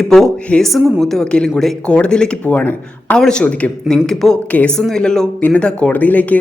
ഇപ്പോൾ ഹേസുങ്ങും മൂത്ത വക്കീലും കൂടെ കോടതിയിലേക്ക് പോവാണ്. അവൾ ചോദിക്കും നിങ്ങൾക്കിപ്പോൾ കേസൊന്നും ഇല്ലല്ലോ പിന്നെന്താ കോടതിയിലേക്ക്?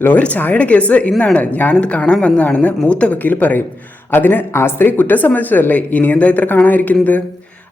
ലോയർ ചായയുടെ കേസ് ഇന്നാണ്. ഞാനത് കാണാൻ വന്നതാണെന്ന് മൂത്ത വക്കീൽ പറയും. അതിന് ആ സ്ത്രീ കുറ്റം സമ്മതിച്ചതല്ലേ? ഇനി എന്താ ഇത്ര കാണാതിരിക്കുന്നത്?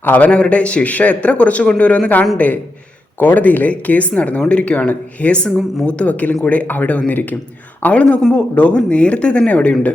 അവൻ അവരുടെ ശിക്ഷ എത്ര കുറച്ച് കൊണ്ടുവരുമെന്ന് കാണണ്ടേ? കോടതിയിൽ കേസ് നടന്നുകൊണ്ടിരിക്കുകയാണ് ഹേസങ്ങും മൂത്ത വക്കീലും കൂടെ അവിടെ വന്നിരിക്കും. അവൾ നോക്കുമ്പോൾ ഡോഹു നേരത്തെ തന്നെ അവിടെയുണ്ട്.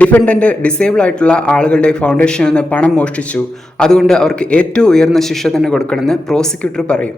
ഡിഫൻഡന്റ് ഡിസേബിൾ ആയിട്ടുള്ള ആളുകളുടെ ഫൗണ്ടേഷനിൽ നിന്ന് പണം മോഷ്ടിച്ചു. അതുകൊണ്ട് അവർക്ക് ഏറ്റവും ഉയർന്ന ശിക്ഷ തന്നെ കൊടുക്കണമെന്ന് പ്രോസിക്യൂട്ടർ പറയും.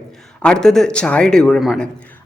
അടുത്തത് ചായയുടെ ഊഴമാണ്.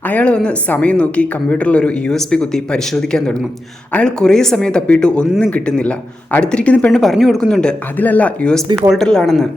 അയാൾ വന്ന് സമയം നോക്കി കമ്പ്യൂട്ടറിൽ ഒരു യു എസ് പി കുത്തി പരിശോധിക്കാൻ തുടങ്ങും. അയാൾ കുറേ സമയം തപ്പിയിട്ട് ഒന്നും കിട്ടുന്നില്ല. അടുത്തിരിക്കുന്ന പെണ്ണ് പറഞ്ഞു കൊടുക്കുന്നുണ്ട് അതിലല്ല യു എസ് ബി ഫോൾഡറിലാണെന്ന്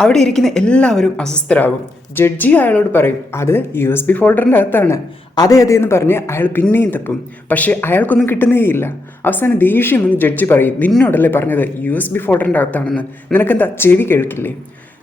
അവിടെ ഇരിക്കുന്ന എല്ലാവരും അസ്വസ്ഥരാകും. ജഡ്ജി അയാളോട് പറയും അത് യു എസ് ബി ഫോൾഡറിന്റെ അകത്താണ്. അതെ അതെ എന്ന് പറഞ്ഞ് അയാൾ പിന്നെയും തപ്പും. പക്ഷേ അയാൾക്കൊന്നും കിട്ടുന്നേയില്ല. അവസാനം ദേഷ്യം എന്ന് ജഡ്ജി പറയും നിന്നോടല്ലേ പറഞ്ഞത്? യു എസ് ബി ഫോട്ടോന്റെ അകത്താണെന്ന്. നിനക്കെന്താ ചെവി കേൾക്കില്ലേ?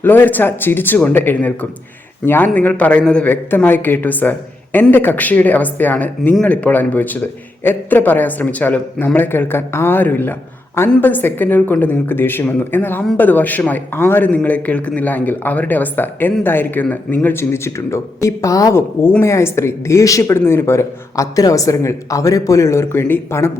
ലോയർ ച ചിരിച്ചുകൊണ്ട് എഴുന്നേൽക്കും. ഞാൻ നിങ്ങൾ പറയുന്നത് വ്യക്തമായി കേട്ടു സർ. എന്റെ കക്ഷിയുടെ അവസ്ഥയാണ് നിങ്ങളിപ്പോൾ അനുഭവിച്ചത്. എത്ര പറയാൻ ശ്രമിച്ചാലും നമ്മളെ കേൾക്കാൻ ആരുമില്ല. അൻപത് സെക്കൻഡുകൾ കൊണ്ട് നിങ്ങൾക്ക് ദേഷ്യം വന്നു. എന്നാൽ അമ്പത് വർഷമായി ആരും നിങ്ങളെ കേൾക്കുന്നില്ല എങ്കിൽ അവരുടെ അവസ്ഥ എന്തായിരിക്കുമെന്ന് നിങ്ങൾ ചിന്തിച്ചിട്ടുണ്ടോ? ഈ പാവം ഊമയായ സ്ത്രീ ദേഷ്യപ്പെടുന്നതിന് പകരം അത്തരം അവസരങ്ങൾ അവരെ പോലെയുള്ളവർക്ക് വേണ്ടി പണം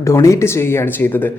ഡൊണേറ്റ് ചെയ്യുകയാണ് ചെയ്തത്.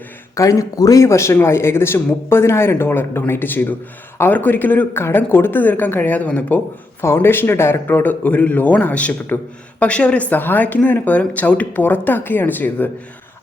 കഴിഞ്ഞ കുറേ വർഷങ്ങളായി ഏകദേശം മുപ്പതിനായിരം ഡോളർ ഡൊണേറ്റ് ചെയ്തു. അവർക്കൊരിക്കലും ഒരു കടം കൊടുത്തു തീർക്കാൻ കഴിയാതെ വന്നപ്പോൾ ഫൗണ്ടേഷന്റെ ഡയറക്ടറോട് ഒരു ലോൺ ആവശ്യപ്പെട്ടു. പക്ഷേ അവരെ സഹായിക്കുന്നതിന് പകരം ചവിട്ടി പുറത്താക്കുകയാണ് ചെയ്തത്.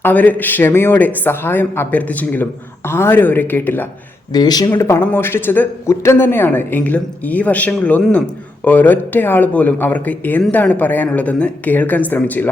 അവർ ക്ഷമയോടെ സഹായം അഭ്യർത്ഥിച്ചെങ്കിലും ആരും അവരെ കേട്ടില്ല. ദേഷ്യം കൊണ്ട് പണം മോഷ്ടിച്ചത് കുറ്റം തന്നെയാണ്. എങ്കിലും ഈ വർഷങ്ങളിലൊന്നും ഒരൊറ്റയാൾ പോലും അവർക്ക് എന്താണ് പറയാനുള്ളതെന്ന് കേൾക്കാൻ ശ്രമിച്ചില്ല.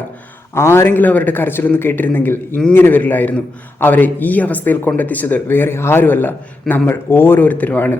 ആരെങ്കിലും അവരുടെ കരച്ചിലൊന്ന് കേട്ടിരുന്നെങ്കിൽ ഇങ്ങനെ വരില്ലായിരുന്നു. അവരെ ഈ അവസ്ഥയിൽ കൊണ്ടെത്തിച്ചത് വേറെ ആരുമല്ല നമ്മൾ ഓരോരുത്തരുമാണ്.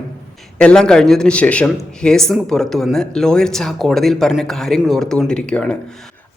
എല്ലാം കഴിഞ്ഞതിന് ശേഷം ഹേസുങ് പുറത്തു വന്ന് ലോയർ ചാ കോടതിയിൽ പറഞ്ഞ കാര്യങ്ങൾ ഓർത്തുകൊണ്ടിരിക്കുകയാണ്.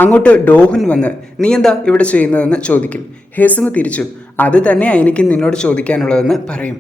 അങ്ങോട്ട് ഡോഹൻ വന്ന് നീ എന്താ ഇവിടെ ചെയ്യുന്നതെന്ന് ചോദിക്കും. ഹേസുങ് തിരിച്ചു അത് തന്നെയാണ് എനിക്ക് നിന്നോട് ചോദിക്കാനുള്ളതെന്ന് പറയും.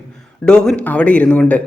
ഡോഹൻ അവിടെ ഇരുന്നു കൊണ്ട്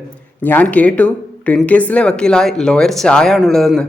ഞാൻ കേട്ടു ട്വിൻ കേസിലെ വക്കീലായി ലോയർ ചായാണുള്ളതെന്ന്.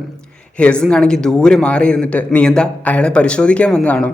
ഹേസുങ് ആണെങ്കിൽ ദൂരെ മാറിയിരുന്നിട്ട് നീ എന്താ അയാളെ പരിശോധിക്കാൻ വന്നതാണോ?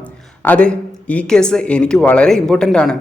അതെ ഈ കേസ് എനിക്ക് വളരെ ഇമ്പോർട്ടന്റ് ആണ്.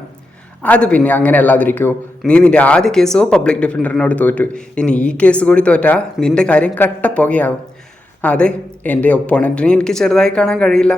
അത് പിന്നെ അങ്ങനെ അല്ലാതിരിക്കുമോ നീ നിന്റെ ആദ്യ കേസോ പബ്ലിക് ഡിഫൻഡറിനോട് തോറ്റു. ഇനി ഈ കേസ് കൂടി തോറ്റാ നിന്റെ കാര്യം കട്ടപ്പുകയാവും അതെ എന്റെ ഒപ്പോണന്റിനെ എനിക്ക് ചെറുതായി കാണാൻ കഴിയില്ല.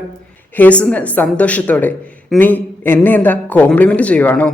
ഹേസുന്ന് സന്തോഷത്തോടെ നീ എന്നെ എന്താ കോംപ്ലിമെന്റ് ചെയ്യുവാണോ?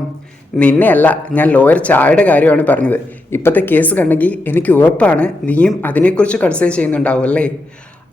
നിന്നെ അല്ല ഞാൻ ലോയർ ചായയുടെ കാര്യമാണ് പറഞ്ഞത്. ഇപ്പോഴത്തെ കേസ് കണ്ടെങ്കിൽ എനിക്ക് ഉറപ്പാണ് നീയും അതിനെക്കുറിച്ച് കൺസേൺ ചെയ്യുന്നുണ്ടാവും അല്ലേ?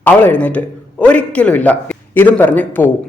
അവൾ എഴുന്നേറ്റ് ഒരിക്കലുമില്ല ഇതും പറഞ്ഞ് പോവും.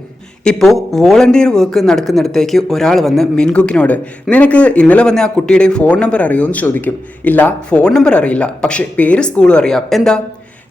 ഇപ്പോൾ വോളണ്ടിയർ വർക്ക് നടക്കുന്നിടത്തേക്ക് ഒരാൾ വന്ന് മിൻകുക്കിനോട് നിനക്ക് ഇന്നലെ വന്ന ആ കുട്ടിയുടെ ഫോൺ നമ്പർ അറിയുമോ? എന്ന് ചോദിക്കും. ഇല്ല ഫോൺ നമ്പർ അറിയില്ല പക്ഷേ പേര് സ്കൂളും അറിയാം. എന്താ?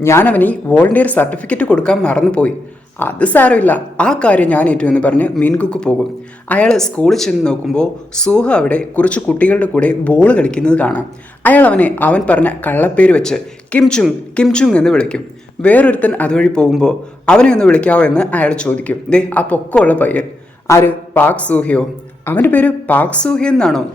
ഞാൻ അവന് വോളണ്ടിയർ സർട്ടിഫിക്കറ്റ് കൊടുക്കാൻ മറന്നുപോയി. അത് സാരമില്ല. ആ കാര്യം ഞാൻ ഏറ്റു എന്ന് പറഞ്ഞ് മീൻകുക്ക് പോകും. അയാൾ സ്കൂളിൽ ചെന്ന് നോക്കുമ്പോൾ സൂഹ അവിടെ കുറച്ച് കുട്ടികളുടെ കൂടെ ബോൾ കളിക്കുന്നത് കാണാം. അയാൾ അവനെ അവൻ പറഞ്ഞ കള്ളപ്പേര് വെച്ച് കിംചുങ് കിംചുങ് എന്ന് വിളിക്കും. വേറൊരുത്തൻ അതുവഴി പോകുമ്പോൾ അവനെ ഒന്ന് വിളിക്കാവോ എന്ന് അയാൾ ചോദിക്കും. ദേ ആ പൊക്കമുള്ള പയ്യൻ. ആര്? പാക് സൂഹയോ? അവന്റെ പേര് പാക് സൂഹി എന്നാണോ?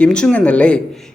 കിംചുങ് എന്നല്ലേ?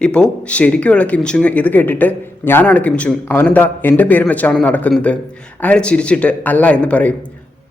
ഇപ്പോൾ ശരിക്കുമുള്ള കിംചുങ് ഇത് കേട്ടിട്ട് ഞാനാണ് കിംചുങ് അവനെന്താ എന്റെ പേരും വെച്ചാണ് നടക്കുന്നത്? അയാൾ ചിരിച്ചിട്ട് അല്ല എന്ന് പറയും.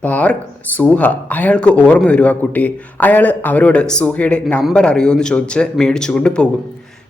പാർക്ക് സൂഹ അയാൾക്ക് ഓർമ്മ വരും കുട്ടി. അയാൾ അവരോട് സൂഹയുടെ നമ്പർ അറിയുമോ എന്ന് ചോദിച്ച് മേടിച്ചുകൊണ്ട് പോകും.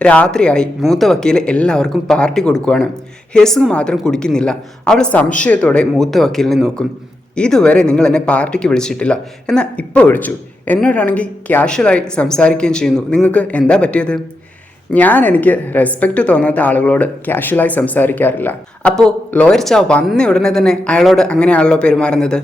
രാത്രിയായി മൂത്ത വക്കീൽ എല്ലാവർക്കും പാർട്ടി കൊടുക്കുവാണ്. ഹെസുങ് മാത്രം കുടിക്കുന്നില്ല. അവൾ സംശയത്തോടെ മൂത്ത വക്കീലിനെ നോക്കും. ഇതുവരെ നിങ്ങൾ എന്നെ പാർട്ടിക്ക് വിളിച്ചിട്ടില്ല. എന്നാൽ ഇപ്പോൾ വിളിച്ചു? എന്നോടാണെങ്കിൽ ക്യാഷ്വലായി സംസാരിക്കുകയും ചെയ്യുന്നു. നിങ്ങൾക്ക് എന്താ പറ്റിയത്? ഞാൻ എനിക്ക് റെസ്പെക്റ്റ് തോന്നാത്ത ആളുകളോട് ക്യാഷ്വലായി സംസാരിക്കാറില്ല. അപ്പോൾ ലോയർ ചാ വന്ന ഉടനെ തന്നെ അയാളോട് അങ്ങനെയാണല്ലോ പെരുമാറുന്നത്?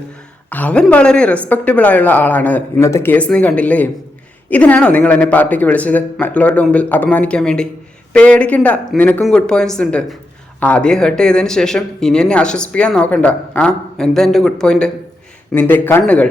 അവൻ വളരെ റെസ്പെക്റ്റബിൾ ആയുള്ള ആളാണ്. ഇന്നത്തെ കേസ് നീ കണ്ടില്ലേ? ഇതിനാണോ നിങ്ങൾ എന്നെ പാർട്ടിക്ക് വിളിച്ചത്? മറ്റുള്ളവരുടെ മുമ്പിൽ അപമാനിക്കാൻ വേണ്ടി? പേടിക്കണ്ട നിനക്കും ഗുഡ് പോയിന്റ്സ് ഉണ്ട്. ആദ്യം ഹേർട്ട് ചെയ്തതിന് ശേഷം ഇനി എന്നെ ആശ്വസിപ്പിക്കാൻ നോക്കണ്ട. ആ എന്താ എന്റെ ഗുഡ് പോയിന്റ് നിന്റെ കണ്ണുകൾ.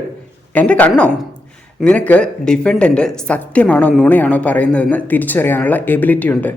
എന്റെ കണ്ണോ? നിനക്ക് ഡിഫൻഡന്റ് സത്യമാണോ നുണയാണോ പറയുന്നതെന്ന് തിരിച്ചറിയാനുള്ള എബിലിറ്റി ഉണ്ട്.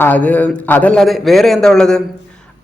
അത് അതല്ലാതെ വേറെ എന്താ ഉള്ളത്?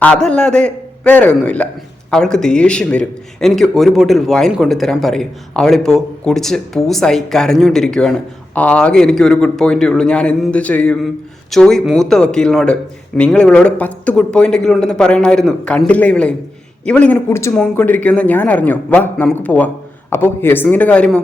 അതല്ലാതെ വേറെ ഒന്നുമില്ല. അവൾക്ക് ദേഷ്യം വരും. എനിക്ക് ഒരു ബോട്ടിൽ വൈൻ കൊണ്ടുതരാൻ പറയും. അവളിപ്പോൾ കുടിച്ച് പൂസായി കരഞ്ഞുകൊണ്ടിരിക്കുകയാണ് ആകെ എനിക്ക് ഒരു ഗുഡ് പോയിന്റേ ഉള്ളൂ. ഞാൻ എന്ത് ചെയ്യും? ചോയ് മൂത്ത വക്കീലിനോട് നിങ്ങൾ ഇവളോട് പത്ത് ഗുഡ് പോയിന്റെങ്കിലും ഉണ്ടെന്ന് പറയണമായിരുന്നു കണ്ടില്ല ഇവളെ? ഇവളിങ്ങനെ കുടിച്ച് മോങ്ങിക്കൊണ്ടിരിക്കുമെന്ന് ഞാൻ അറിഞ്ഞോ. വാ നമുക്ക് പോവാം. അപ്പോൾ ഹേസിങ്ങിന്റെ കാര്യമോ?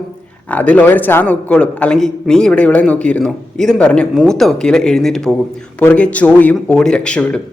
അത് ലോയർ ചാ നോക്കിക്കോളും. അല്ലെങ്കിൽ നീ ഇവിടെ ഇവിടെ നോക്കിയിരുന്നു? ഇതും പറഞ്ഞ് മൂത്ത വക്കീൽ എഴുന്നേറ്റ് പോകും. പുറകെ ചോയും ഓടി രക്ഷപ്പെടും.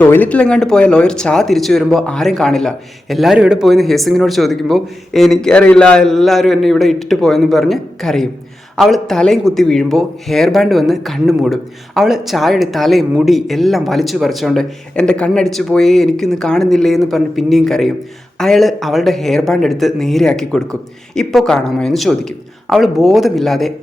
ടോയ്ലറ്റിലെങ്ങാണ്ട് പോയ ലോയർ ചാ തിരിച്ചു വരുമ്പോൾ ആരും കാണില്ല. എല്ലാവരും ഇവിടെ പോയെന്ന് ഹേസിങ്ങിനോട് ചോദിക്കുമ്പോൾ എനിക്കറിയില്ല എല്ലാവരും എന്നെ ഇവിടെ ഇട്ടിട്ട് പോയെന്ന് പറഞ്ഞ് കരയും. അവൾ തലയും കുത്തി വീഴുമ്പോൾ ഹെയർ ബാൻഡ് വന്ന് കണ്ണു മൂടും. അവൾ ചായയുടെ തലയും മുടി എല്ലാം വലിച്ചു പറിച്ചുകൊണ്ട് എന്റെ കണ്ണടിച്ചു പോയേ എനിക്കൊന്ന് കാണുന്നില്ലേ എന്ന് പറഞ്ഞ് പിന്നെയും കരയും. അയാൾ അവളുടെ ഹെയർ ബാൻഡ് എടുത്ത് നേരെയാക്കി കൊടുക്കും. ഇപ്പോൾ കാണാമോ എന്ന് ചോദിക്കും. അവൾ ബോധമില്ലാതെ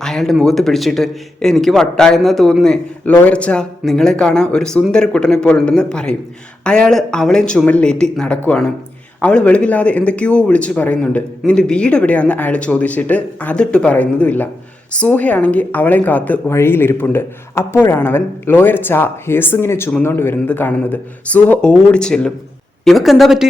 അയാളുടെ മുഖത്ത് പിടിച്ചിട്ട് എനിക്ക് വട്ടായെന്നാ തോന്നുന്നേ. ലോയർച്ച നിങ്ങളെ കാണാൻ ഒരു സുന്ദര കുട്ടനെ പോലുണ്ടെന്ന് പറയും. അയാൾ അവളെയും ചുമലിലേറ്റി നടക്കുവാണ്. അവൾ വെളിവില്ലാതെ എന്തൊക്കെയോ വിളിച്ചു പറയുന്നുണ്ട്. നിന്റെ വീട് എവിടെയാണെന്ന് അയാൾ ചോദിച്ചിട്ട് അതിട്ട് പറയുന്നതുമില്ല. സൂഹയാണെങ്കിൽ അവളെയും കാത്ത് വഴിയിലിരിപ്പുണ്ട്. അവൻ ലോയർ ചാ ഹേസുങ്ങിനെ ചുമന്നുകൊണ്ട് വരുന്നത് കാണുന്നത്. സൂഹ ഓടി ചെല്ലും ഇവക്കെന്താ പറ്റി?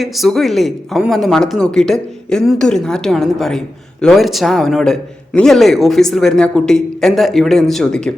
സുഖമില്ലേ? അവൻ വന്ന് മണത്ത് നോക്കിയിട്ട് എന്തൊരു നാറ്റമാണെന്ന് പറയും. ലോയർ ചാ അവനോട് നീയല്ലേ ഓഫീസിൽ വരുന്ന ആ കുട്ടി? എന്താ ഇവിടെ എന്ന് ചോദിക്കും.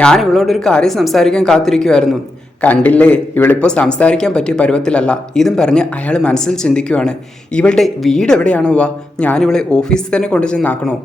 ഞാൻ ഇവളോട് ഒരു കാര്യം സംസാരിക്കാൻ കാത്തിരിക്കുമായിരുന്നു കണ്ടില്ലേ ഇവളിപ്പോൾ സംസാരിക്കാൻ പറ്റിയ പരുവത്തിലല്ല. ഇതും പറഞ്ഞ് അയാൾ മനസ്സിൽ ചിന്തിക്കുവാണ്. ഇവളുടെ വീട് എവിടെയാണോ വാ? ഞാനിവളെ ഓഫീസിൽ തന്നെ കൊണ്ടു ചെന്നാക്കണോ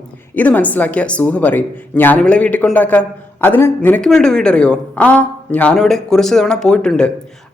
ഇത് മനസ്സിലാക്കിയ സൂഹ പറയും. ഞാനിവളെ വീട്ടിൽ കൊണ്ടാക്കാം. അതിന് നിനക്ക് വേണ്ട വീടറിയോ? ആ ഞാനിവിടെ കുറച്ച് തവണ പോയിട്ടുണ്ട്.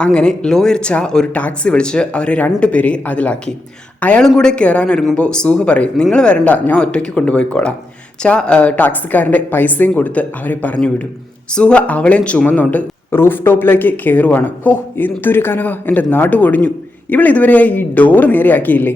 അങ്ങനെ ലോയർ ചാ ഒരു ടാക്സി വിളിച്ച് അവരെ രണ്ടുപേരെ അതിലാക്കി. അയാളും കൂടെ കയറാൻ ഒരുങ്ങുമ്പോൾ സൂഹ പറയും നിങ്ങൾ വരണ്ട ഞാൻ ഒറ്റയ്ക്ക് കൊണ്ടുപോയിക്കോളാം. ചാ ടാക്സിക്കാരന്റെ പൈസയും കൊടുത്ത് അവരെ പറഞ്ഞു വിടും. സുഹ അവളെയും ചുമന്നുകൊണ്ട് റൂഫ് ടോപ്പിലേക്ക് കയറുവാണ് ഹോ എന്തൊരു കനവ എന്റെ നാട് പൊടിഞ്ഞു. ഇവൾ ഇതുവരെയായി ഈ ഡോർ നേരെയാക്കിയില്ലേ?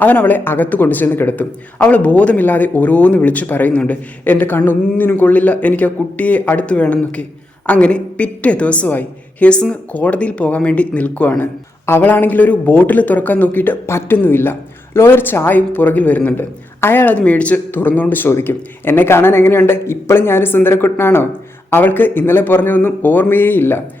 അവൻ അവളെ അകത്ത് കൊണ്ടുചെന്ന് കിടത്തും. അവൾ ബോധമില്ലാതെ ഓരോന്ന് വിളിച്ചു പറയുന്നുണ്ട്. എന്റെ കണ്ണൊന്നിനും കൊള്ളില്ല. എനിക്ക് ആ കുട്ടിയെ അടുത്ത് വേണമെന്നൊക്കെ. അങ്ങനെ പിറ്റേ ദിവസമായി ഹേസുങ് കോടതിയിൽ പോകാൻ വേണ്ടി നിൽക്കുവാണ്. അവളാണെങ്കിൽ ഒരു ബോട്ടിൽ തുറക്കാൻ നോക്കിയിട്ട് പറ്റുന്നുമില്ല. ലോയർ ചായയും പുറകിൽ വരുന്നുണ്ട്. അയാൾ അത് മേടിച്ച് തുറന്നുകൊണ്ട് ചോദിക്കും എന്നെ കാണാൻ എങ്ങനെയുണ്ട്? ഇപ്പോഴും ഞാനൊരു സുന്ദരക്കുട്ടനാണോ? അവൾക്ക് ഇന്നലെ പറഞ്ഞതൊന്നും ഓർമ്മയേ ഇല്ല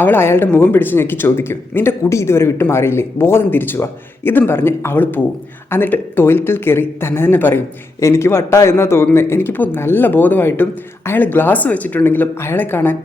അവൾ അയാളുടെ മുഖം പിടിച്ച് ഞെക്കി ചോദിക്കും നിന്റെ കുടി ഇതുവരെ വിട്ടു മാറിയില്ലേ? ബോധം തിരിച്ചു വാ. ഇതും പറഞ്ഞ് അവൾ പോവും. എന്നിട്ട് ടോയ്ലറ്റിൽ കയറി തന്നെ തന്നെ പറയും എനിക്ക് വട്ട എന്നാ തോന്നുന്നത് എനിക്കിപ്പോൾ നല്ല ബോധമായിട്ടും അയാൾ ഗ്ലാസ് വെച്ചിട്ടുണ്ടെങ്കിലും അയാളെ കാണാൻ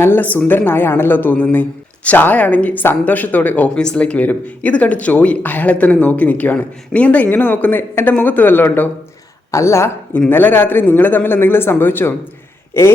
നല്ല സുന്ദരനായാണല്ലോ തോന്നുന്നേ. ചായ ആണെങ്കിൽ സന്തോഷത്തോടെ ഓഫീസിലേക്ക് വരും. ഇത് കണ്ട് ചോയി അയാളെ തന്നെ നോക്കി നിൽക്കുകയാണ് നീ എന്താ ഇങ്ങനെ നോക്കുന്നത് എന്റെ മുഖത്ത് വല്ലതും ഉണ്ടോ? അല്ല ഇന്നലെ രാത്രി നിങ്ങൾ തമ്മിൽ എന്തെങ്കിലും സംഭവിച്ചോ? ഏ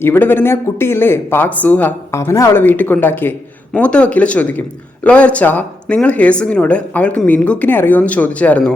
ഇവിടെ വരുന്ന ആ കുട്ടിയില്ലേ? പാക് സൂഹ അവനാ അവളെ വീട്ടിൽ കൊണ്ടാക്കിയേ. മൂത്ത വക്കീല ചോദിക്കും ലോയർ ചാ നിങ്ങൾ ഹേസുങ്ങിനോട് അവൾക്ക് മിൻകുക്കിനെ അറിയുമെന്ന് ചോദിച്ചായിരുന്നു.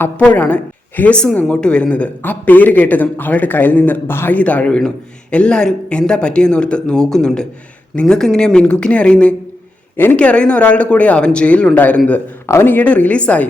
അപ്പോഴാണ് ഹേസുങ് അങ്ങോട്ട് വരുന്നത്. ആ പേര് കേട്ടതും അവളുടെ കയ്യിൽ നിന്ന് ഭാഗ്യ താഴെ വീണു. എല്ലാവരും എന്താ പറ്റിയെന്നോർത്ത് നോക്കുന്നുണ്ട്. നിങ്ങൾക്ക് എങ്ങനെയാ മിൻകുക്കിനെ അറിയുന്നത് എനിക്കറിയുന്ന ഒരാളുടെ കൂടെ അവൻ ജയിലിലുണ്ടായിരുന്നത് അവൻ ഈയിടെ റിലീസായി.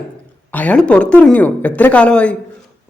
അയാൾ പുറത്തിറങ്ങിയോ? എത്ര കാലമായി?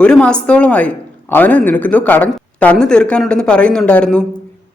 ഒരു മാസത്തോളമായി. അവന് നിനക്കെന്തോ കടം തന്നു തീർക്കാനുണ്ടെന്ന് പറയുന്നുണ്ടായിരുന്നു.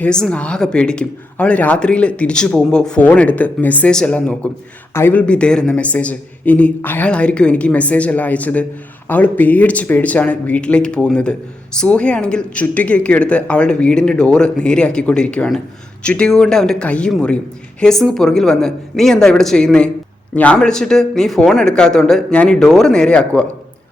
ഹേസങ് ആകെ പേടിക്കും. അവൾ രാത്രിയിൽ തിരിച്ചു പോകുമ്പോൾ ഫോൺ എടുത്ത് മെസ്സേജ് എല്ലാം നോക്കും. ഐ വിൽ ബി ദെയർ എന്ന മെസ്സേജ് ഇനി അയാളായിരിക്കും എനിക്ക് മെസ്സേജ് എല്ലാം അയച്ചത്? അവൾ പേടിച്ച് പേടിച്ചാണ് വീട്ടിലേക്ക് പോകുന്നത്. സൂഹയാണെങ്കിൽ ചുറ്റികയൊക്കെ എടുത്ത് അവളുടെ വീടിന്റെ ഡോറ് നേരെയാക്കിക്കൊണ്ടിരിക്കുകയാണ് ചുറ്റിക കൊണ്ട് അവന്റെ കൈയും മുറിയും. ഹേസിങ് പുറകിൽ വന്ന് നീ എന്താ ഇവിടെ ചെയ്യുന്നേ? ഞാൻ വിളിച്ചിട്ട് നീ ഫോൺ എടുക്കാത്തതുകൊണ്ട് ഞാൻ ഈ ഡോറ് നേരെയാക്കുക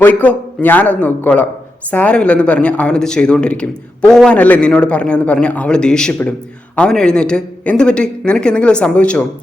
പൊയ്ക്കോ ഞാനത് നോക്കിക്കോളാം. സാരമില്ലെന്ന് പറഞ്ഞ് അവനത് ചെയ്തുകൊണ്ടിരിക്കും. പോവാനല്ലേ നിന്നോട് പറഞ്ഞതെന്ന് പറഞ്ഞ് അവൾ ദേഷ്യപ്പെടും. അവൻ എഴുന്നേറ്റ് എന്ത് പറ്റി? നിനക്ക് എന്തെങ്കിലും സംഭവിച്ചോ?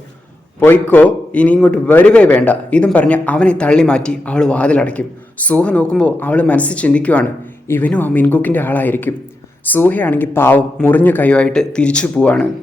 പൊയ്ക്കോ ഇനി ഇങ്ങോട്ട് വരുവേ വേണ്ട. ഇതും പറഞ്ഞ് അവനെ തള്ളി മാറ്റി അവൾ വാതിലടയ്ക്കും. സൂഹ നോക്കുമ്പോൾ അവൾ മനസ്സിൽ ചിന്തിക്കുവാണ് ഇവനും ആ മിൻകുക്കിന്റെ ആളായിരിക്കും. സൂഹയാണെങ്കിൽ പാവം മുറിഞ്ഞ കൈയുമായിട്ട് തിരിച്ചു പോവാണ്.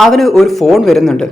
അവന് ഒരു ഫോൺ വരുന്നുണ്ട്.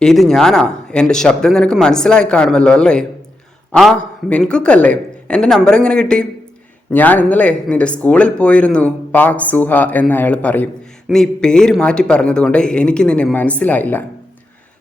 ഇത് ഞാനാ? എന്റെ ശബ്ദം നിനക്ക് മനസ്സിലായി കാണുമല്ലോ അല്ലേ? ആ മിൻകുക്കല്ലേ? എന്റെ നമ്പർ എങ്ങനെ കിട്ടി? ഞാൻ ഇന്നലെ നിന്റെ സ്കൂളിൽ പോയിരുന്നു പാക് സൂഹ എന്ന് അയാൾ പറയും. നീ പേര് മാറ്റി പറഞ്ഞതുകൊണ്ട് എനിക്ക് നിന്നെ മനസ്സിലായില്ല.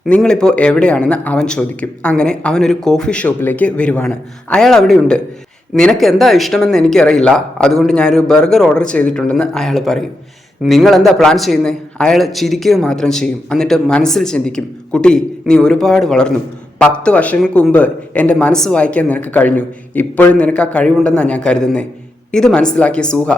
നിങ്ങളിപ്പോൾ എവിടെയാണെന്ന് അവൻ ചോദിക്കും. അങ്ങനെ അവൻ ഒരു കോഫി ഷോപ്പിലേക്ക് വരുവാണ്. അയാൾ അവിടെയുണ്ട്. നിനക്ക് എന്താ ഇഷ്ടമെന്ന് എനിക്കറിയില്ല. അതുകൊണ്ട് ഞാനൊരു ബർഗർ ഓർഡർ ചെയ്തിട്ടുണ്ടെന്ന് അയാൾ പറയും. നിങ്ങൾ എന്താ പ്ലാൻ ചെയ്യുന്നത് അയാൾ ചിരിക്കുക മാത്രം ചെയ്യും. എന്നിട്ട് മനസ്സിൽ ചിന്തിക്കും. കുട്ടി നീ ഒരുപാട് വളർന്നു. പത്ത് വർഷങ്ങൾക്ക് മുമ്പ് എന്റെ മനസ്സ് വായിക്കാൻ നിനക്ക് കഴിഞ്ഞു. ഇപ്പോഴും നിനക്ക് ആ കഴിവുണ്ടെന്നാണ് ഞാൻ കരുതുന്നത് ഇത് മനസ്സിലാക്കിയ സൂഹ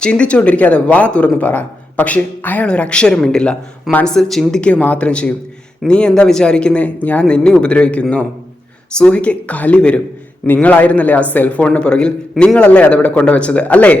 ചിന്തിച്ചുകൊണ്ടിരിക്കാതെ വാ തുറന്നു പറ. പക്ഷേ അയാൾ ഒരു അക്ഷരം മിണ്ടില്ല. മനസ്സിൽ ചിന്തിക്കുക മാത്രം ചെയ്യും. നീ എന്താ വിചാരിക്കുന്നേ? ഞാൻ നിന്നെ ഉപദ്രവിക്കുന്നു. സൂഹയ്ക്ക് കലി വരും. നിങ്ങളായിരുന്നല്ലേ ആ സെൽഫോണിന് പുറകിൽ? നിങ്ങളല്ലേ അതവിടെ കൊണ്ടുവച്ചത്? അല്ലേ?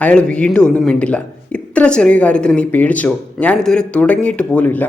അയാൾ വീണ്ടും ഒന്നും മിണ്ടില്ല. ഇത്ര ചെറിയ കാര്യത്തിന് നീ പേടിച്ചോ? ഞാൻ ഇതുവരെ തുടങ്ങിയിട്ട് പോലുമില്ല.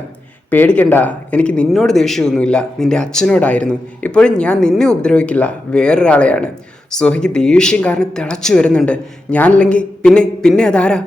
പേടിക്കണ്ട എനിക്ക് നിന്നോട് ദേഷ്യമൊന്നുമില്ല നിന്റെ അച്ഛനോടായിരുന്നു. ഇപ്പോഴും ഞാൻ നിന്നെ ഉപദ്രവിക്കില്ല വേറൊരാളെയാണ്. സോഹയ്ക്ക് ദേഷ്യം കാരണം തിളച്ചു വരുന്നുണ്ട്. ഞാനല്ലെങ്കിൽ പിന്നെ പിന്നെ അതാരാ?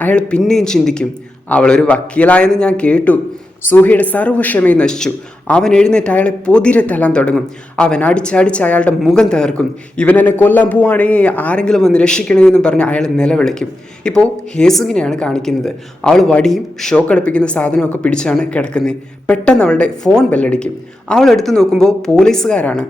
അയാൾ പിന്നെയും ചിന്തിക്കും. അവളൊരു വക്കീലായെന്ന് ഞാൻ കേട്ടു. സൂഹയുടെ സർവക്ഷമയും നശിച്ചു. അവൻ എഴുന്നേറ്റ് അയാളെ പൊതിരെ തല്ലാൻ തുടങ്ങും. അവൻ അടിച്ചടിച്ച് അയാളുടെ മുഖം തകർക്കും. ഇവൻ എന്നെ കൊല്ലാൻ പോവുകയാണെങ്കിൽ ആരെങ്കിലും വന്ന് രക്ഷിക്കണേ എന്ന് പറഞ്ഞ് അയാൾ നിലവിളിക്കും. ഇപ്പോൾ ഹേസുങ്ങിനെയാണ് കാണിക്കുന്നത്. അവൾ വടിയും ഷോക്ക് ഷോക്കടുപ്പിക്കുന്ന സാധനമൊക്കെ പിടിച്ചാണ് കിടക്കുന്നത്. പെട്ടെന്ന് അവളുടെ ഫോൺ ബെല്ലടിക്കും. അവൾ എടുത്തു നോക്കുമ്പോൾ പോലീസുകാരാണ്.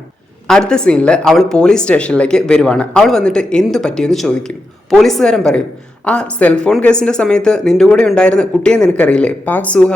അടുത്ത സീനിൽ അവൾ പോലീസ് സ്റ്റേഷനിലേക്ക് വരുവാണ്. അവൾ വന്നിട്ട് എന്തു പറ്റിയെന്ന് ചോദിക്കും. പോലീസുകാരൻ പറയും ആ സെൽഫോൺ കേസിന്റെ സമയത്ത് നിന്റെ കൂടെ ഉണ്ടായിരുന്ന കുട്ടിയെ നിനക്കറിയില്ലേ? പാക് സൂഹ.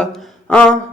ആ.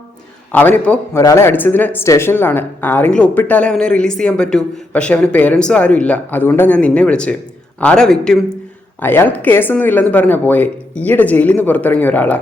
അവനിപ്പോൾ ഒരാളെ അടിച്ചതിന് സ്റ്റേഷനിലാണ്. ആരെങ്കിലും ഒപ്പിട്ടാലേ അവനെ റിലീസ് ചെയ്യാൻ പറ്റൂ. പക്ഷേ അവന് പേരൻസും ആരും ഇല്ല. അതുകൊണ്ടാണ് ഞാൻ നിന്നെ വിളിച്ചത് ആരാ വിക്ടിം അയാൾക്ക് കേസൊന്നും ഇല്ലെന്ന് പറഞ്ഞാൽ പോയെ. ഈയിടെ ജയിലിൽ നിന്ന് പുറത്തിറങ്ങിയ ഒരാളാ.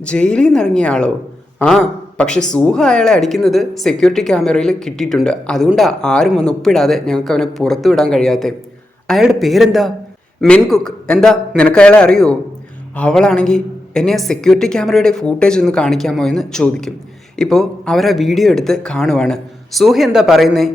ജയിലിൽ നിന്ന് ഇറങ്ങിയ ആളോ? ആ പക്ഷെ സൂഹ അയാളെ അടിക്കുന്നത് സെക്യൂരിറ്റി ക്യാമറയിൽ കിട്ടിയിട്ടുണ്ട്. അതുകൊണ്ടാണ് ആരും വന്ന് ഒപ്പിടാതെ ഞങ്ങൾക്ക് അവനെ പുറത്തു വിടാൻ കഴിയാത്തെ. അയാളുടെ പേരെന്താ? മിൻകുക്ക്. എന്താ? നിനക്ക് അയാളെ അറിയുമോ അവളാണെങ്കിൽ എന്നെ ആ സെക്യൂരിറ്റി ക്യാമറയുടെ ഫൂട്ടേജ് ഒന്ന് കാണിക്കാമോ എന്ന് ചോദിക്കും. ഇപ്പോൾ അവർ ആ വീഡിയോ എടുത്ത് കാണുവാണ്. സൂഹി എന്താ പറയുന്നേ?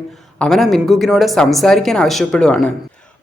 അവൻ ആ മിൻകുക്കിനോട് സംസാരിക്കാൻ ആവശ്യപ്പെടുവാണ്.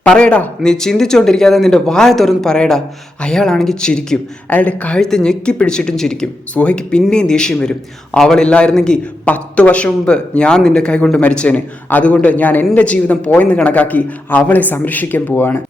പറയടാ നീ ചിന്തിച്ചുകൊണ്ടിരിക്കാതെ നിന്റെ വായ തുറന്ന് പറയടാ. അയാളാണെങ്കിൽ ചിരിക്കും. അയാളുടെ കഴുത്ത് ഞെക്കി പിടിച്ചിട്ടും ചിരിക്കും. സുഹയ്ക്ക് പിന്നെയും ദേഷ്യം വരും. അവളില്ലായിരുന്നെങ്കിൽ പത്ത് വർഷം മുമ്പ് ഞാൻ നിന്റെ കൈകൊണ്ട് മരിച്ചേനെ. അതുകൊണ്ട് ഞാൻ എന്റെ ജീവിതം പോയെന്ന് കണക്കാക്കി അവളെ സംരക്ഷിക്കാൻ പോവാണ്.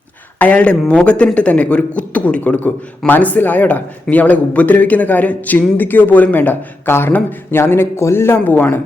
അയാളുടെ മുഖത്തിനിട്ട് തന്നെ ഒരു കുത്തുകൂടി കൊടുക്കൂ. മനസ്സിലായോടാ നീ അവളെ ഉപദ്രവിക്കുന്ന കാര്യം ചിന്തിക്കുക പോലും വേണ്ട. കാരണം ഞാൻ നിന്നെ കൊല്ലാൻ പോവാണ്.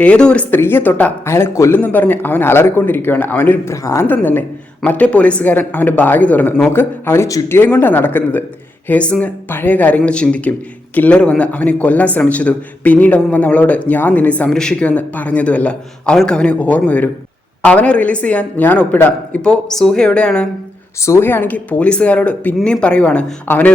ഏതോ ഒരു സ്ത്രീയെ തൊട്ട അയാളെ കൊല്ലുന്നും പറഞ്ഞ് അവൻ അലറിക്കൊണ്ടിരിക്കുകയാണ്. അവന്റെ ഒരു ഭ്രാന്തം തന്നെ. മറ്റേ പോലീസുകാരൻ അവന്റെ ബാഗ് തുറന്ന് നോക്ക് അവനെ ചുറ്റിയേം കൊണ്ടാണ് നടക്കുന്നത്. ഹേസുങ് പഴയ കാര്യങ്ങൾ ചിന്തിക്കും. കില്ലർ വന്ന് അവനെ കൊല്ലാൻ ശ്രമിച്ചതും പിന്നീട് അവൻ വന്ന് അവളോട് ഞാൻ നിന്നെ സംരക്ഷിക്കുമെന്ന് പറഞ്ഞതുമല്ല. അവൾക്ക് അവനെ ഓർമ്മ വരും. അവനെ റിലീസ് ചെയ്യാൻ ഞാൻ ഒപ്പിടാം. ഇപ്പോൾ സൂഹ എവിടെയാണ്? സൂഹയാണെങ്കിൽ പോലീസുകാരോട് പിന്നെയും പറയുവാണ് അവനെ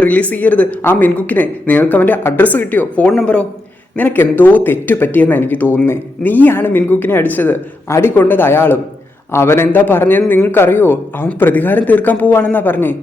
റിലീസ് ചെയ്യരുത്. ആ മെൻകുക്കിനെ നിങ്ങൾക്ക് അവന്റെ അഡ്രസ്സ് കിട്ടിയോ? ഫോൺ നമ്പറോ നിനക്ക് എന്തോ തെറ്റ് പറ്റിയെന്ന് എനിക്ക് തോന്നുന്നേ. നീയാണ് മിൻകുക്കിനെ അടിച്ചത്. അടി കൊണ്ടത് അയാളും. അവൻ എന്താ പറഞ്ഞതെന്ന് നിങ്ങൾക്കറിയോ? അവൻ പ്രതികാരം തീർക്കാൻ പോവാണെന്നാ പറഞ്ഞേ.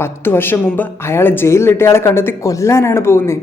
പത്ത് വർഷം മുമ്പ് അയാളെ ജയിലിലിട്ടയാളെ കണ്ടെത്തി കൊല്ലാനാണ് പോകുന്നത്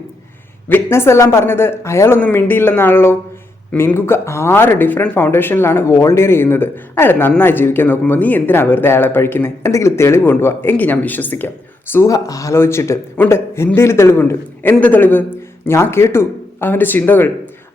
വിറ്റ്നസ് എല്ലാം പറഞ്ഞത് അയാളൊന്നും മിണ്ടിയില്ലെന്നാണല്ലോ. മിൻകുക്ക് ആറ് ഡിഫറെന്റ് ഫൗണ്ടേഷനിലാണ് വോളണ്ടിയർ ചെയ്യുന്നത്. അയാൾ നന്നായി ജീവിക്കാൻ നോക്കുമ്പോൾ നീ എന്തിനാണ് വെറുതെ അയാളെ പഴിക്കുന്നത് എന്തെങ്കിലും തെളിവ് കൊണ്ടുപോവാ എങ്കിൽ ഞാൻ വിശ്വസിക്കാം. സൂഹ ആലോചിച്ചിട്ട് ഉണ്ട് എന്തെങ്കിലും തെളിവുണ്ട്? എന്ത് തെളിവ്? ഞാൻ കേട്ടു അവന്റെ ചിന്തകൾ.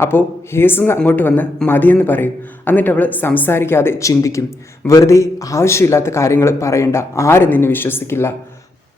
അപ്പോൾ ഹേസുങ് അങ്ങോട്ട് വന്ന് മതിയെന്ന് പറയും. എന്നിട്ട് അവൾ സംസാരിക്കാതെ ചിന്തിക്കും. വെറുതെ ആവശ്യമില്ലാത്ത കാര്യങ്ങൾ പറയണ്ട. ആരും നിന്നെ വിശ്വസിക്കില്ല.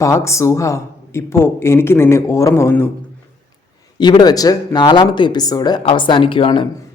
പാക് സൂഹ ഇപ്പോൾ എനിക്ക് നിന്നെ ഓർമ്മ വന്നു. ഇവിടെ വെച്ച് നാലാമത്തെ എപ്പിസോഡ് അവസാനിക്കുകയാണ്